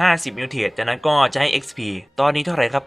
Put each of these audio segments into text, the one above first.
50มิลเทดจากนั้นก็จะให้ XP ตอนนี้เท่าไหร่ครับ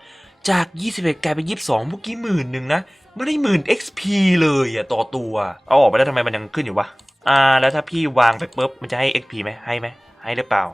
จาก 21กลายเป็น22เมื่อกี้หมื่นหนึ่งนะ ไม่ได้หมื่น XP เลยอะต่อตัว เอาออกไปแล้วทำไมมันยังขึ้นอยู่วะ อ่า แล้วถ้าพี่วางไปปุ๊บ มันจะให้ XP ไหมให้ไหมให้หรือเปล่า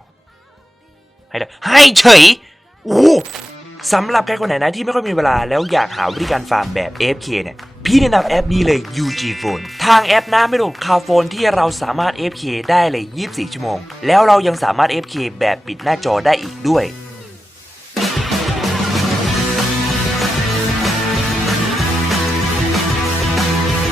ให้ได้ให้เฉย โอ้ สำหรับใครคนไหนนะที่ไม่ค่อยมีเวลาแล้วอยากหาวิธีการฟาร์มแบบ AFK เนี่ยพี่แนะนำแอปนี้เลย UG Phone ทางแอปนะไม่รวมคาโฟนที่เราสามารถ AFK ได้เลย 24 ชั่วโมง แล้วเรายังสามารถ AFK แบบปิดหน้าจอได้อีกด้วย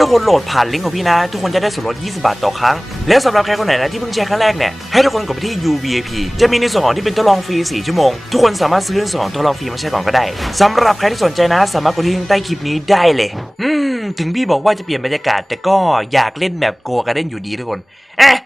ทุกคนโหลดผ่านลิงก์ของพี่นะ ทุกคนจะได้ส่วนลด 20 บาทต่อครั้ง และสำหรับใครคนไหนนะที่เพิ่งแชร์ครั้งแรกเนี่ยให้ทุกคนกดไปที่ UVIP จะมีในส่วนของที่เป็นทดลองฟรี 4 ชั่วโมง ทุกคนสามารถซื้อในส่วนของทดลองฟรีมาใช้ก่อนก็ได้สำหรับใครที่สนใจนะ สามารถกดที่ลิงก์ใต้คลิปนี้ได้เลยอืมถึงพี่บอกว่าจะเปลี่ยนบรรยากาศ แต่ก็อยากเล่นแบบโกการ์เด้นอยู่ดีทุกคนเอ๊ะ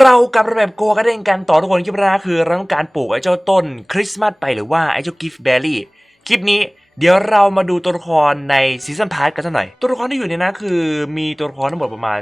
เรากลับแบบโกการ์เด้นกันต่อทุกคนคลิปแรกคือเราต้องการปลูกไอ้เจ้าต้นคริสต์มาสไปหรือว่าไอ้เจ้ากิฟต์เบอร์รี่คลิปนี้ เดี๋ยวเรามาดูตัวละครในซีซันพาร์ทกันสักหน่อย ตัวละครที่อยู่ในนั้นคือมีตัวละครทั้งหมดประมาณ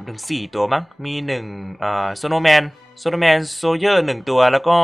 3-4 ตัวมั้ง มี1เอ่อโซโนแมนโซโนแมนโซเยอร์1ตัวแล้วก็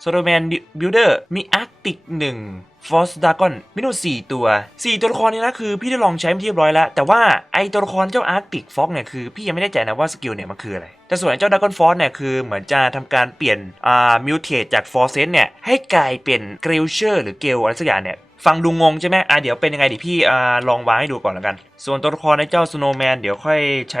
โซโนแมนบิลเดอร์มีอาร์ติก1ฟอสดากอนมีทั้งหมด4ตัว 4 ตัวละครนี้นะคือพี่ได้ลองใช้มาที่เรียบร้อยแล้ว แต่ว่าไอตัวละครเจ้าอาร์ติกฟอกเนี่ยคือพี่ยังไม่ได้ใจนะว่าสกิลเนี่ยมันคืออะไร แต่ส่วนเจ้าดากอนฟอสเนี่ยคือเหมือนจะทำการเปลี่ยนอ่ามิวเทตจากฟอร์เซนเนี่ยให้กลายเป็นเกรลเชอร์หรือเกลอะไรสักอย่างเนี่ยฟังดูงงใช่ไหมอะเดี๋ยวเป็นยังไงดี๋ยวพี่อ่าลองวางให้ดูก่อนแล้วกัน ส่วนตัวละครในเจ้าสโนว์แมนเดี๋ยวค่อยใช้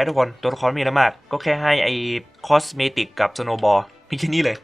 ทุกคนตัวละครไม่มีอะไรมาก ก็แค่ให้ไอคอสเมติกกับสโนบอลมีแค่นี้เลย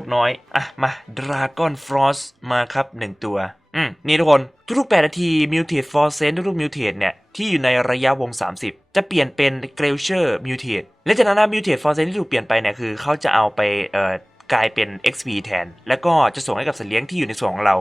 ตรน้อย อะ มาดราก้อนฟรอสมาครับ 1 ตัว อืม นี่ทุกคน ทุกๆ 8 นาทีมิวเทตฟอร์เซนทุกๆมิวเทตเนี่ย ที่อยู่ในระยะวง 30 จะเปลี่ยนเป็นเกรลเชอร์มิวเทตและจากนั้นมิวเทตฟอร์เซนที่ถูกเปลี่ยนไปเนี่ยคือเขาจะเอาไปเอ่อกลายเป็น XP แทน แล้วก็จะส่งให้กับสัตว์เลี้ยงที่อยู่ในส่วนของเรา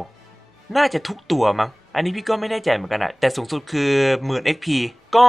น่าจะทุกตัวมั้งอันนี้พี่ก็ไม่แน่ใจเหมือนกันอะแต่สูงสุดคือหมื่น XP ก็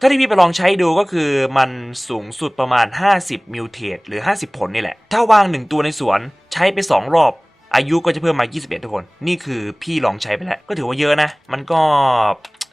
ถ้าที่พี่ไปลองใช้ดูก็คือมันสูงสุดประมาณ 50 มิวเทตหรือ 50 ผลนี่แหละ ถ้าวาง 1 ตัวในสวนใช้ไป 2 รอบ อายุก็จะเพิ่มมา 21 ทุกคน นี่คือพี่ลองใช้ไปแล้ว ก็ถือว่าเยอะนะ มันก็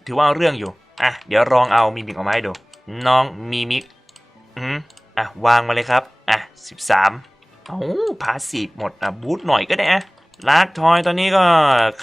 ถือว่าเอาเรื่องอยู่ อะ เดี๋ยวลองเอามีมิกออกมาให้ดู น้องมีมิกอืมอะ วางมาเลยครับ อะ 13เอ้าพาสีหมด อะ บูทหน่อยก็ได้อะลากทอยตอนนี้ก็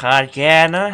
ขาดแคลนนะ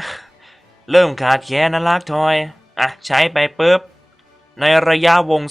เริ่มขาดแคลนนะลากทอย อะ ใช้ไปปุ๊บ ในระยะวง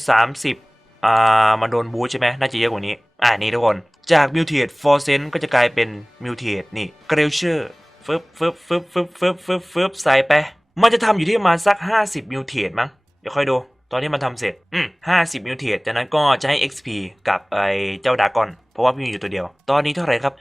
30 อ่ามาโดนบูใช่ไหมน่าจะเยอะกว่านี้ อ่านี่ทุกคน จากมิวเทตฟอร์เซนก็จะกลายเป็นมิวเทตนี่เกรลเชอร์ฟึบฟึบฟึบฟึบฟึบฟึบฟึบใส่ไป มันจะทำอยู่ที่ประมาณสัก 50 มิวเทตมั้ง เดี๋ยวค่อยดู ตอนที่มันทำเสร็จ อืม50มิวเทตจากนั้นก็จะให้ XP กับไอ้เจ้าดากอน เพราะว่าพี่มีอยู่ตัวเดียว ตอนนี้เท่าไหร่ครับ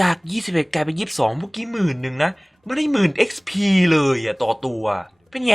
จาก 21 กลายเป็น 22เมื่อกี้หมื่นหนึ่งนะ ไม่ได้หมื่น XP เลยอะต่อตัว เป็นไง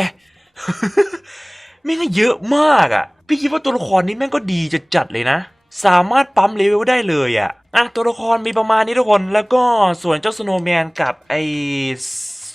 แม่งเยอะมากอะพี่คิดว่าตัวละครนี้แม่งก็ดีจะจัดเลยนะ สามารถปั๊มเลเวลได้เลยอะอะตัวละครมีประมาณนี้ทุกคน แล้วก็ส่วนเจ้าสโนว์แมนกับไอ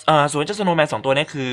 อ่าส่วนเจ้าสโนว์แมนสองตัวนี้คือ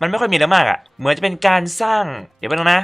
มันไม่ค่อยมีอะไรมากอะเหมือนจะเป็นการสร้าง เดี๋ยวไปนะ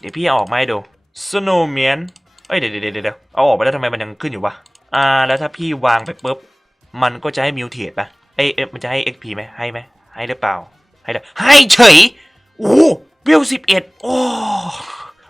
เดี๋ยวพี่เอาออกมาให้ดูสโนว์แมนเอ้ยเดี๋ยวเดี๋ยวเดี๋ยวเอาออกไปแล้วทำไมมันยังขึ้นอยู่วะอ่า แล้วถ้าพี่วางไปปุ๊บมันก็จะให้มิวเทตปะเอ้ยเอมันจะให้ XP ไหมให้ไหมให้หรือเปล่า ให้ได้ให้เฉยโอ้ วลสิบเอ็ดโอ้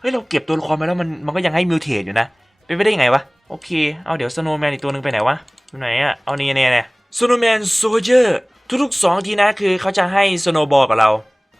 เฮ้ยเราเก็บตัวละครมาแล้วมันมันก็ยังให้มิวเทตอยู่นะเป็นไปได้ยังไงวะโอเคเอาเดี๋ยวสโนว์แมนอีกตัวหนึ่งไปไหนวะอยู่ไหนอะเอานี่เนี่ยเนี่ยสโนว์แมนโซเจอร์ทุกๆ2ทีนะคือเขาจะให้สโนว์บอลกับเรา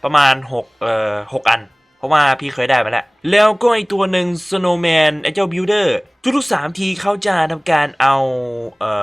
ประมาณ6เอ่อ6อัน เพราะว่าพี่เคยได้มาแล้ว แล้วก็ไอตัวหนึ่งสโนว์แมนไอเจ้าบิลเดอร์ทุกๆ3ทีเขาจะทำการเอาเอ่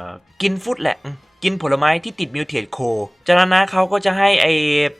อกินฟุตแหละ กินผลไม้ที่ติดมิวเทตโคจากนั้นนะเขาก็จะให้ไอ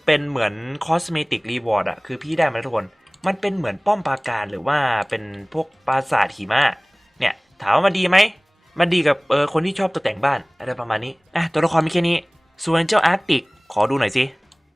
เป็นเหมือนคอสเมติกรีวอร์ดอะคือพี่ได้มาแล้วทุกคน มันเป็นเหมือนป้อมปราการหรือว่าเป็นพวกปราสาทหิมะเนี่ยถามว่ามันดีไหมมันดีกับเออคนที่ชอบตกแต่งบ้านอะไรประมาณนี้อะตัวละครมีแค่นี้ ส่วนเจ้าอาร์กติกขอดูหน่อยสิ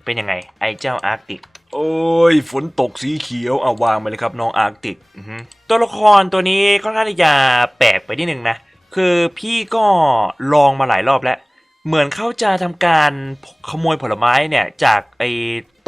เป็นยังไงไอ้เจ้าอาร์กติกโอ้ยฝนตกสีเขียวเอาวางไปเลยครับน้องอาร์กติกอือฮึตัวละครตัวนี้ค่อนข้างที่จะแปลกไปนิดนึงนะ คือพี่ก็ลองมาหลายรอบแล้ว เหมือนเขาจะทำการขโมยผลไม้เนี่ยจากไอ้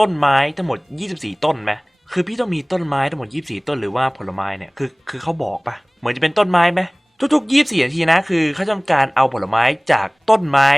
ต้นไม้ทั้งหมด 24 ต้นไหมคือพี่ต้องมีต้นไม้ทั้งหมด 24 ต้นหรือว่าผลไม้เนี่ยคือคือเขาบอกปะเหมือนจะเป็นต้นไม้ไหมทุกๆ 24 นาทีนะคือเขาจะทำการเอาผลไม้จากต้นไม้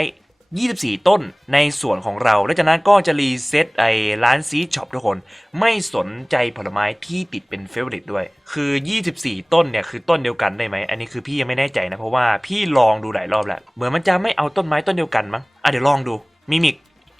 24 ต้นในส่วนของเราและจากนั้นก็จะรีเซ็ตไอ้ร้านซีช็อปทุกคน ไม่สนใจผลไม้ที่ติดเป็นเฟเวอร์ด้วย คือ 24 ต้นเนี่ยคือต้นเดียวกันได้ไหมอันนี้คือพี่ยังไม่แน่ใจนะเพราะว่าพี่ลองดูหลายรอบแล้วเหมือนมันจะไม่เอาต้นไม้ต้นเดียวกันมั้งอะเดี๋ยวลองดูมิมิก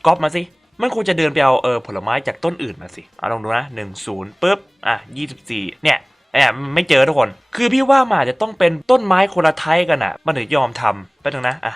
ก๊อปมาสิมันควรจะเดินไปเอาเออผลไม้จากต้นอื่นมาสิเอาลองดูนะหนึ่งศูนย์ปุ๊บอะยี่สิบสี่เนี่ยแอบไม่เจอทุกคน คือพี่ว่ามาจจะต้องเป็นต้นไม้คนละไทยกันอะ มันถึงยอมทำไปตรงนะ อะ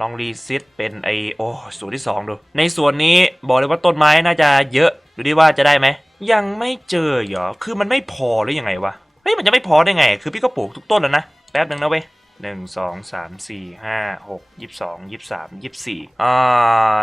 ลองรีเซ็ตเป็นไอโอส่วนที่ 2 ดู ในส่วนนี้บอกเลยว่าต้นไม้น่าจะเยอะดูดิว่าจะได้ไหม ยังไม่เจอเหรอ คือมันไม่พอหรือยังไงวะ เฮ้ยมันจะไม่พอได้ไง คือพี่ก็ปลูกทุกต้นแล้วนะ แป๊บหนึ่งนะเว้ยหนึ่งสองสามสี่ห้าหกยี่สิบสองยี่สิบสามยี่สิบสี่อ่า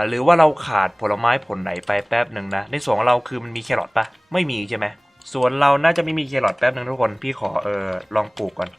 หรือว่าเราขาดผลไม้ผลไหนไปแป๊บหนึ่งนะ ในส่วนของเราคือมันมีแครอทปะไม่มีใช่ไหมส่วนเราน่าจะไม่มีแครอทแป๊บหนึ่งทุกคน พี่ขอเออลองปลูกก่อน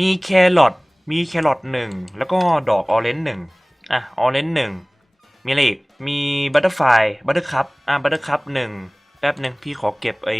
มีแครอท มีแครอทหนึ่งแล้วก็ดอกออเรนจ์หนึ่งอะออเรนจ์หนึ่งมีอะไรอีกมีบัตเตอร์ไฟบัตเตอร์คัพอะบัตเตอร์คัพหนึ่งแป๊บหนึ่งพี่ขอเก็บไอ้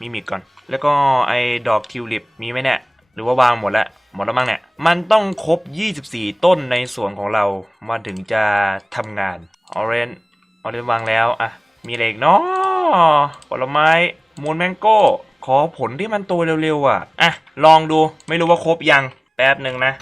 มิมิกก่อน แล้วก็ไอ้ดอกทิวลิปมีไหมเนี่ยหรือว่าวางหมดแล้วหมดแล้วมั้งเนี่ยมันต้องครบ 24 ต้นในสวนของเรามันถึงจะทำงานออเรนจ์ออเรนจ์วางแล้วอะมีอะไรอีกเนาะผลไม้มูนแมงโก้ขอผลที่มันโตเร็วๆอะอะลองดูไม่รู้ว่าครบยัง ป๊บหนึ่งนะ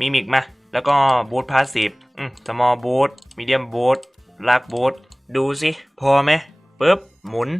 มีมิกมา แล้วก็บูทพาสซีฟอืมสมอลบูทมีเดียมบูทลากบูทดูสิพอไหมปึ๊บหมุน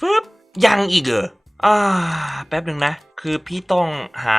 ฟึบยังอีกเหรออ่าแป๊บหนึ่งนะ คือพี่ต้องหา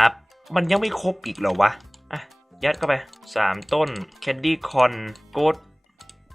มันยังไม่ครบอีกเหรอวะ อะ ยัดเข้าไป 3 ต้นแคนดี้คอนโกด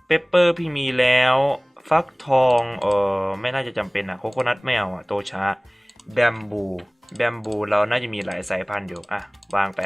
เปปเปอร์พี่มีแล้ว ฟักทอง เออไม่น่าจะจำเป็นอะโคโคนัทไม่เอาอะโตช้า แบมบู แบมบูเราน่าจะมีหลายสายพันธุ์อยู่ อะ วางไป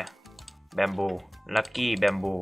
แบมบูลักกี้แบมบู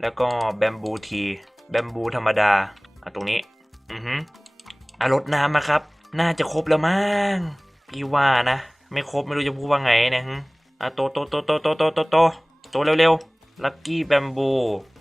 แล้วก็แบมบูทีแบมบูธรรมดาอะตรงนี้ อือฮึอะรดน้ำมาครับ น่าจะครบแล้วมั้งพี่ว่านะ ไม่ครบไม่รู้จะพูดว่าไงนะฮึอะโตโตโตโตโตโตโตโตโตเร็วๆลักกี้แบมบู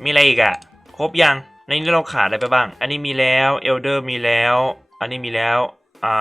มีอะไรอีกอะครบยังในนี้เราขาดอะไรไปบ้าง อันนี้มีแล้วเอลเดอร์มีแล้ว อันนี้มีแล้วอ่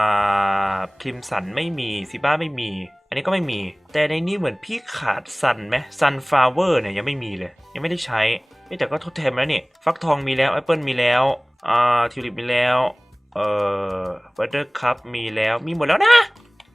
าคริมสันไม่มีซิบ้าไม่มี นนี้ก็ไม่มี แต่ในนี้เหมือนพี่ขาดซันไหมซันฟลาเวอร์เนี่ยยังไม่มีเลย ยังไม่ได้ใช้แต่ก็ทดแทนแล้วนี่ฟักทองมีแล้วแอปเปิลมีแล้วอ่าทิวลิปมีแล้วเอ่อบัตเตอร์คัพมีแล้วมีหมดแล้วนะ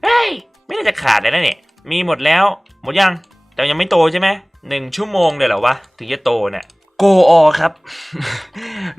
เฮ้ยไม่น่าจะขาดเลยนะเนี่ยมีหมดแล้วหมดยังแต่ยังไม่โตใช่ไหมหนึ่งชั่วโมงเลยเหรอวะถึงจะโตเนี่ยโกอครับ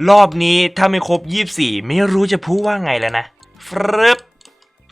รอบนี้ถ้าไม่ครบ 24 ไม่รู้จะพูดว่าไงแล้วนะฟรึบ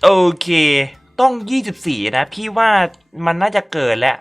โอเค ต้อง 24 นะ พี่ว่ามันน่าจะเกินแล้ว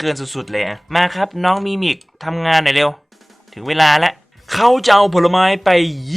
เกินสุดๆเลยมาครับน้องมีมิกทำงานหน่อยเร็ว ถึงเวลาแล้วเขาจะเอาผลไม้ไป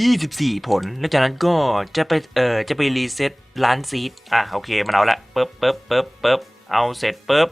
24 ผล แล้วจากนั้นก็จะไปเออจะไปรีเซ็ตร้านซีดอะโอเคมันเอาละปึ๊บปึ๊บปึ๊บปึ๊บเอาเสร็จปึ๊บ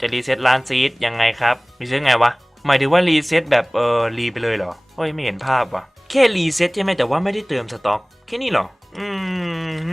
จะรีเซ็ตร้านซีดยังไงครับรีเซ็ตไงวะหมายถึงว่ารีเซ็ตแบบเออรีไปเลยเหรอเฮ้ยไม่เห็นภาพว่ะแค่รีเซ็ตใช่ไหมแต่ว่าไม่ได้เติมสต็อก แค่นี้เหรอ อื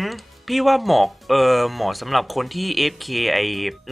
ม พี่ว่าเหมาะเออเหมาะสำหรับคนที่ FK ไอ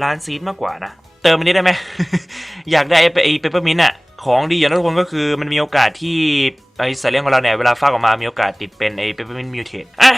ร้านซีดมากกว่านะ เติมอันนี้ได้ไหม อยากได้ไอไอเปเปอร์มินต์อะของดีอย่างทุกคนก็คือมันมีโอกาสที่ไอสายเลี้ยงของเราเนี่ย เวลาฟากออกมามีโอกาสติดเป็นไอเปเปอร์มินต์มิวเทตอะ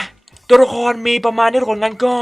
ตัวละครมีประมาณนี้ทุกคนงั้นก็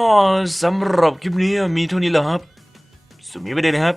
สำหรับคลิปนี้มีเท่านี้แหละครับสวัสดีไปเลยนะครับ